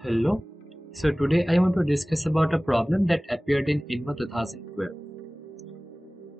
Hello. So today I want to discuss about a problem that appeared in INMO 2012.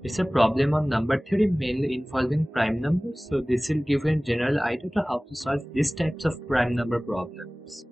It's a problem on number theory mainly involving prime numbers. So this will give you a general idea to how to solve these types of prime number problems.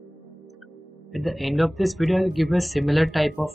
At the end of this video I'll give you a similar type of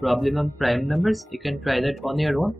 problem on prime numbers. You can try that on your own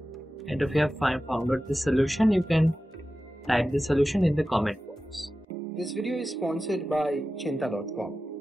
and if you have found out the solution you can type the solution in the comment box. This video is sponsored by Cheenta.com.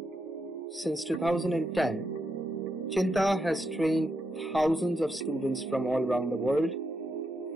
Since 2010, Cheenta has trained thousands of students from all around the world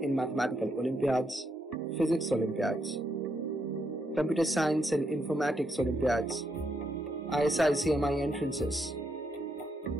in mathematical Olympiads, physics Olympiads, computer science and informatics Olympiads, ISI CMI entrances,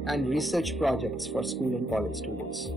and research projects for school and college students.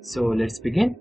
So let's begin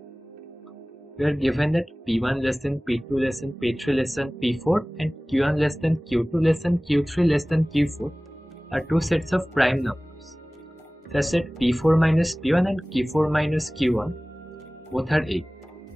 we are given that P1 less than P2 less than P3 less than P4 and Q1 less than Q2 less than Q3 less than Q4 are two sets of prime numbers. Such that P4 minus P1 and Q4 minus Q1 both are 8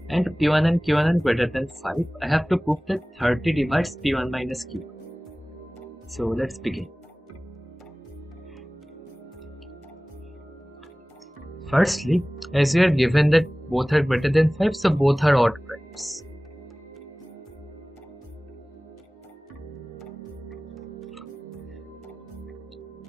and P1 and Q1 are greater than 5 I have to prove that 30 divides P1 minus Q1 so let's begin. Firstly as we are given that both are greater than 5 so both are odd primes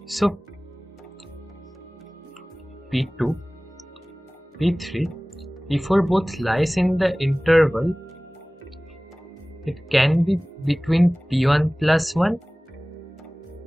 so p2 p3 p4 both lies in the interval. It can be between p1 plus 1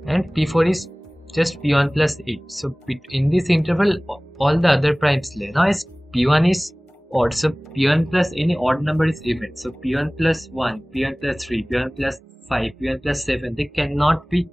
and p4 is just p1 plus 8 so in this interval all the other primes lay now as p1 is odd. So P1 plus any odd number is even. So P1 plus 1, P1 plus 3, P1 plus 5, P1 plus 7, they cannot be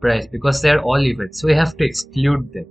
primes because they are all even. So we have to exclude them.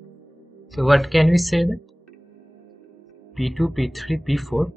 So what can we say that? P2, P3, P4,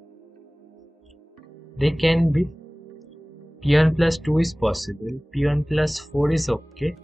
they can be P1 plus 2 is possible, P1 plus 4 is okay,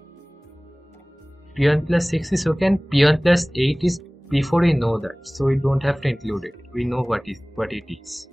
P1 plus 6 is okay and P1 plus 8 is before we know that. So we don't have to include it. We know what is what it is.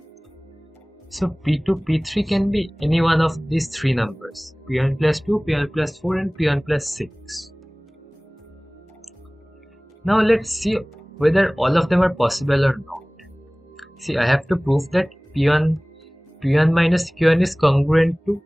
So p2 p3 can be any one of these three numbers. P1 plus 2 p1 plus 4 and p1 plus 6 now let's see whether all of them are possible or not. See i have to prove that p1 p1 minus q1 is congruent to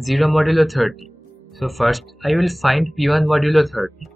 0 modulo 30 so first i will find p1 modulo 30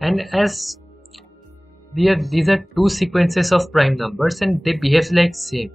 and as are, these are two sequences of prime numbers and they behave like same.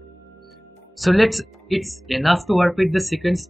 So let's it's enough to work with the sequence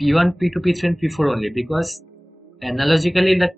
p1 p2 p3 and p4 only because analogically the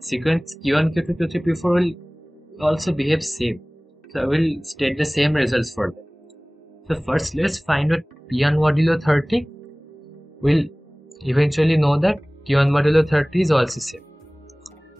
sequence q1 q2 q3 p4 will also behave same. So i will state the same results for them. So first let's find what p1 modulo 30 we'll eventually know that q1 modulo 30 is also same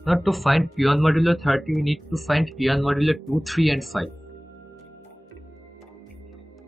now to find P1 modulo 30, we need to find P1 modulo 2, 3 and 5.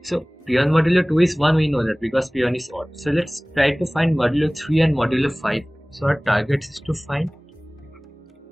So P1 modulo 2 is 1, we know that because P1 is odd. So let's try to find modulo 3 and modulo 5. So our target is to find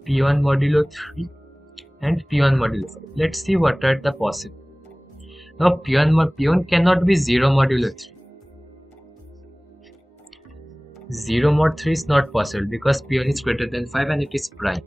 P1 modulo 3 and P1 modulo 5. Let's see what are the possible. Now P1, P1 cannot be 0 modulo 3 0 mod 3 is not possible because P1 is greater than 5 and it is prime.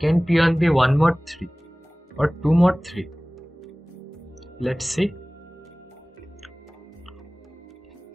Can P1 be 1 mod 3 or 2 mod 3? Let's see.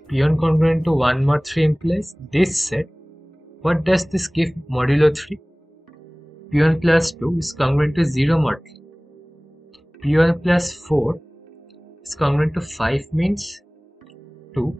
P1 congruent to 1 mod 3 implies this set. What does this give modulo 3? P1 plus 2 is congruent to 0 mod 3. P1 plus 4 is congruent to 5 means 2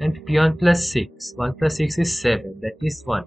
and p1 plus 6 1 plus 6 is 7 that is 1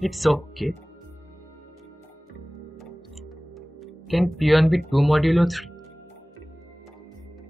it's okay. Can p1 be 2 modulo 3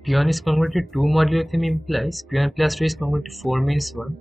p1 is congruent to 2 modulo 3 implies p1 plus 2 is congruent to 4 means 1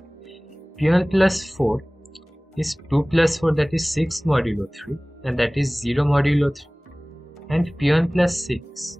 p1 plus 4 is 2 plus 4 that is 6 modulo 3 and that is 0 modulo 3 and p1 plus 6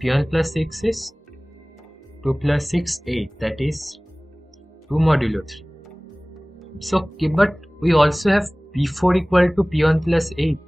p1 plus 6 is 2 plus 6 8 that is 2 modulo 3 so okay, but we also have p4 equal to p1 plus 8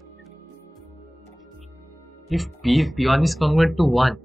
if p p1 is congruent to 1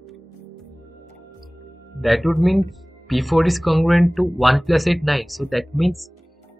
that would mean P4 is congruent to 1 plus 8, 9. So that means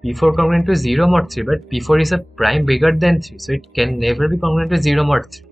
P4 congruent to 0 mod 3, but P4 is a prime bigger than 3, so it can never be congruent to 0 mod 3.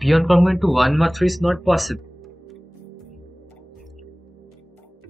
P1 congruent to 1 mod 3 is not possible.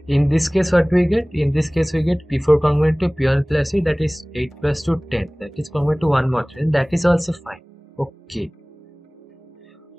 In this case, what we get? In this case, we get P4 congruent to P1 plus 3, that is 8 plus 2, 10. That is congruent to 1 mod 3, and that is also fine. Okay.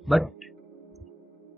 But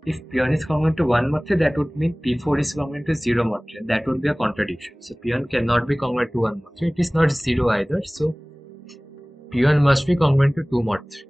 if P1 is congruent to 1 mod 3, that would mean P4 is congruent to 0 mod 3. That would be a contradiction. So P1 cannot be congruent to 1 mod 3. It is not 0 either. So P1 must be congruent to 2 mod 3.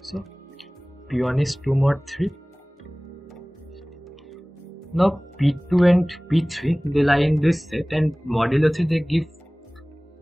So P1 is 2 mod 3. Now P2 and P3 they lie in this set and modulo 3 they give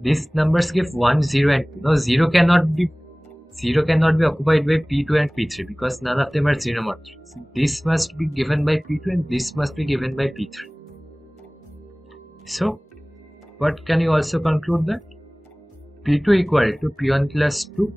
these numbers give 1, 0 and 2. Now 0 cannot be 0 cannot be occupied by P2 and P3 because none of them are 0 mod 3. So this must be given by P2 and this must be given by P3. So what can you also conclude that? P2 equal to P1 plus 2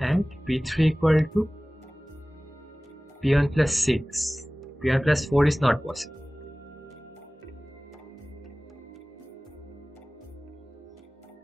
and P3 equal to P1 plus 6. P1 plus 4 is not possible.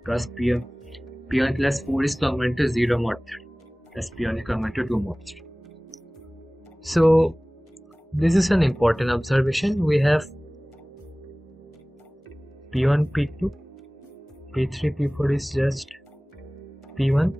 because P1, P1 plus 4 is congruent to 0 mod 3 plus P1 is congruent to 2 mod 3. So this is an important observation. We have P1, P2, P3, P4 is just P1,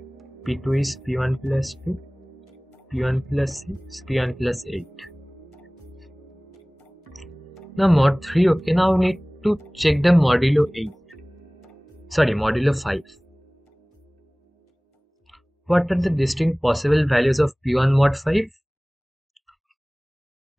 P2 is P1 plus 2, P1 plus 6, P1 plus 8. Now mod 3, okay, now we need to check the modulo 8 sorry modulo 5 what are the distinct possible values of p1 mod 5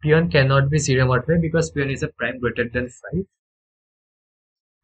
p1 cannot be 0 mod 5 because p1 is a prime greater than 5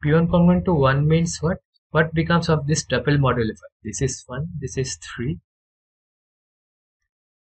p1 congruent to 1 means what? What becomes of this tuple modulo 5 this is 1 this is 3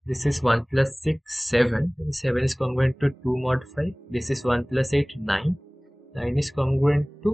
this is 1 plus 6 7 7 is congruent to 2 mod 5 this is 1 plus 8 9 9 is congruent to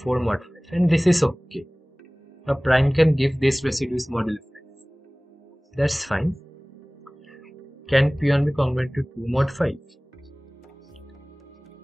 4 mod 5 and this is okay. A prime can give this residues modulo 5 that's fine. Can p1 be congruent to 2 mod 5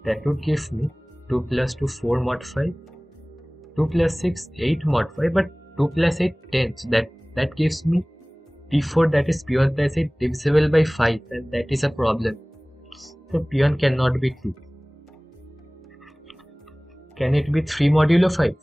that would give me 2 plus 2 4 mod 5 2 plus 6 8 mod 5 but 2 plus 8 10 so that that gives me p4 that is p1 plus 8 divisible by 5 and that is a problem so p1 cannot be 2 can it be 3 modulo 5?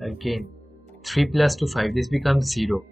Again, 3 plus 2 5. This becomes 0.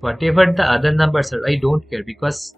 Whatever the other numbers are, I don't care because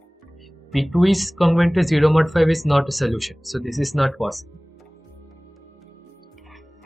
P2 is congruent to 0 mod 5 is not a solution. So this is not possible.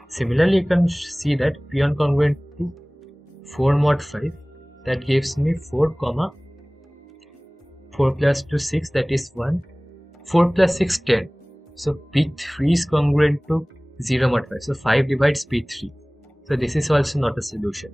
Similarly, you can see that P1 congruent to 4 mod 5 that gives me 4 comma 4 plus 2 6 that is 1 4 plus 6 10 so P3 is congruent to 0 mod 5. So 5 divides P3. So this is also not a solution.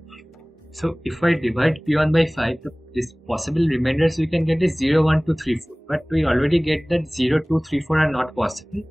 So if I divide P1 by 5, the this possible remainders we can get is 0, 1, 2, 3, 4. But we already get that 0, 2, 3, 4 are not possible.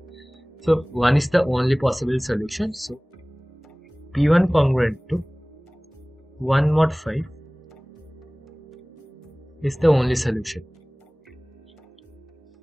So 1 is the only possible solution. So P1 congruent to 1 mod 5 is the only solution.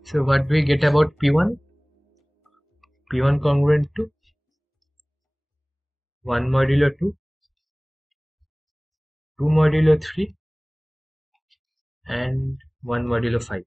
So what we get about P1? P1 congruent to 1 modulo 2, 2 modulo 3 and 1 modulo 5.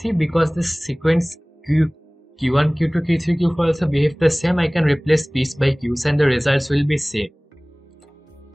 See because this sequence Q q1, q2, q3, q4 also behave the same, I can replace p's by q's and the results will be same.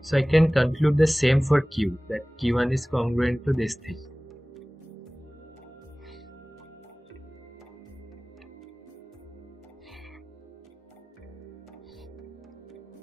So I can conclude the same for q, that q1 is congruent to this thing.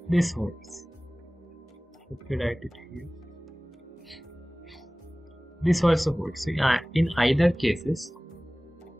This holds. Let me write it here. This also holds. So uh, in either cases,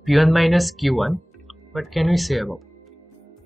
p1 minus q1 what can we say about?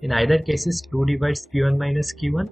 In either cases, 2 divides p1 minus q1,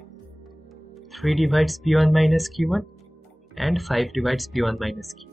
3 divides p1 minus q1, and 5 divides p1 minus q.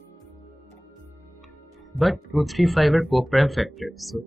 but 2, 3, 5 are co-prime factors. So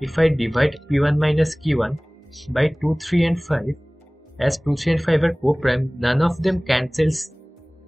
if I divide P1 minus Q1 by 2, 3 and 5, as 2, 3 and 5 are co-prime, none of them cancels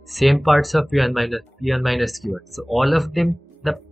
same parts of P1 minus P1 minus Q1. So all of them, the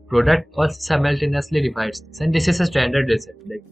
product also simultaneously divides this. And this is a standard result. Like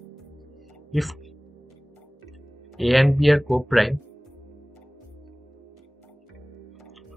if A and B are co-prime,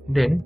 then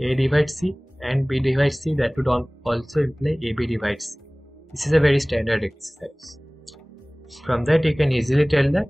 A divides C and B divides C that would also imply AB divides C. This is a very standard exercise. From that you can easily tell that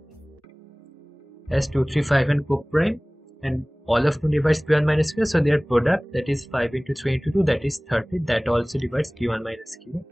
as 2, 3, 5 and co-prime and all of 2 divides P1 minus Q so their product that is 5 into 3 into 2 that is 30 that also divides P1 minus Q1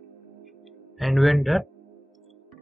and when done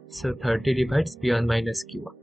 so 30 divides P1 minus Q1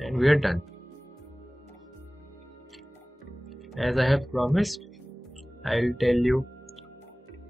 and we are done. As I have promised I'll tell you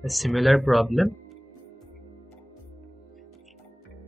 a similar problem.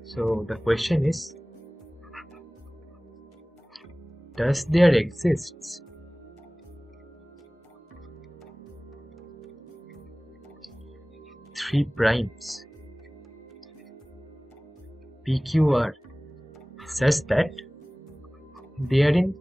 So the question is does there exists three primes. PQR such that they are in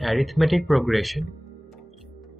arithmetic progression.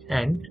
And.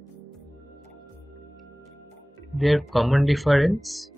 Their common difference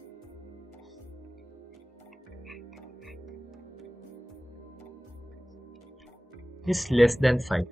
is less than 5.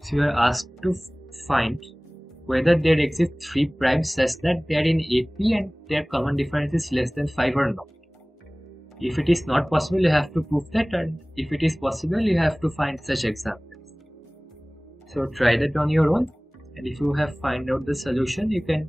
So you are asked to find whether there exist 3 primes such that they are in AP and their common difference is less than 5 or not. If it is not possible, you have to prove that, and if it is possible, you have to find such examples. So try that on your own, and if you have find out the solution, you can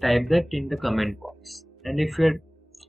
type that in the comment box. And if you're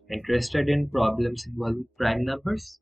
interested in problems involving prime numbers,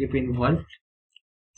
keep involved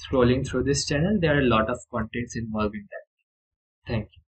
scrolling through this channel. There are a lot of contents involving that. Thank you.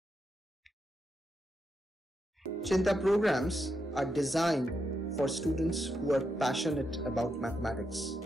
Cheenta programs are designed for students who are passionate about mathematics.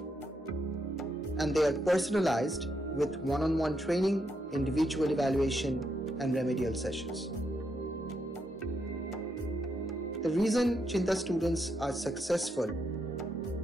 And they are personalized with one on one training, individual evaluation, and remedial sessions. The reason Cheenta students are successful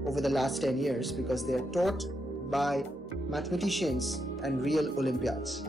over the last 10 years because they are taught by mathematicians and real Olympiads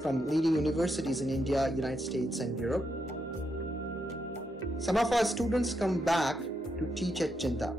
from leading universities in India, United States, and Europe. Some of our students come back to teach at Cheenta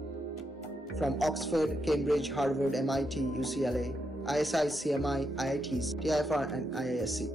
from Oxford, Cambridge, Harvard, MIT, UCLA, ISI, CMI, IITs, TIFR, and IISc.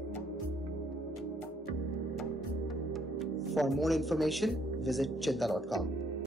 For more information, visit cheenta.com.